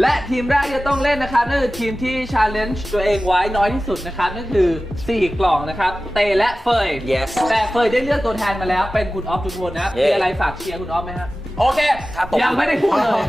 และทีมแรกที่จะต้องเล่นนะครับนั่นคือทีมที่ชาเลนจ์ตัวเองไว้น้อยที่สุดนะครับนั่นคือ 4 กล่องนะครับ เตและเฟย Yes แต่เฟยได้เลือกตัวแทนมาแล้ว เป็นคุณออฟทุกคนนะครับเย้มีอะไรฝากเชียร์คุณออฟไหมครับโอเค ครับผม ยังไม่ได้พูดเลย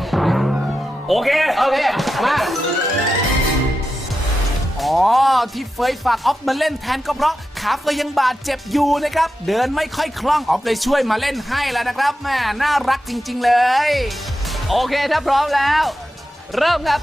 โอเค โอเค มา อ๋อ ที่เฟยฝากออฟมาเล่นแทนก็เพราะขาเฟยยังบาดเจ็บอยู่นะครับ เดินไม่ค่อยคล่องออฟเลยช่วยมาเล่นให้แล้วนะครับแม่น่ารักจริง ๆ เลย โอเคถ้าพร้อมแล้ว เริ่มครับ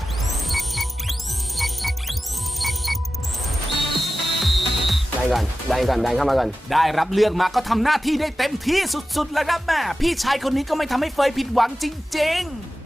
ดันก่อนดันก่อนดันเข้ามาก่อน ได้รับเลือกมาก็ทำหน้าที่ได้เต็มที่สุดๆ แล้วครับแม่พี่ชายคนนี้ก็ไม่ทำให้เฟยผิดหวังจริง ๆ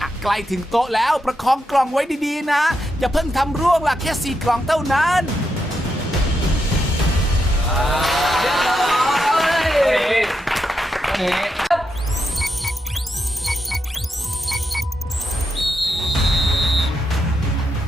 อะใกล้ถึงโต๊ะแล้วประคองกล่องไว้ดีๆนะ อย่าเพิ่งทำร่วงล่ะแค่สี่กล่องเท่านั้น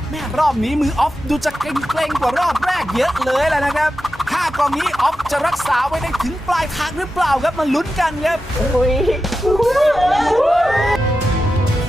แม่รอบนี้มือออฟดูจะเกรงๆกว่ารอบแรกเยอะเลยแหละนะครับห้ากลองนี้ออฟจะรักษาไว้ได้ถึงปลายทางหรือเปล่าครับมาลุ้นกันครับ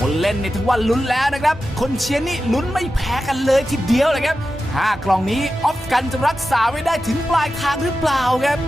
คนเล่นในทั้งวันลุ้นแล้วนะครับ คนเชียร์นี่ลุ้นไม่แพ้กันเลยทีเดียวเลยครับห้ากล่องนี้ออฟกันจะรักษาไว้ได้ถึงปลายทางหรือเปล่าครับ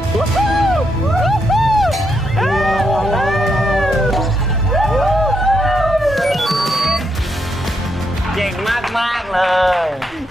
เก่งมากมากๆเลย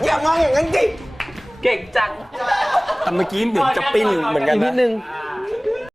อย่ามองอย่างนั้นสิเก่งจัง แต่เมื่อกี้เหมือนจะปิ้นเหมือนกันนะ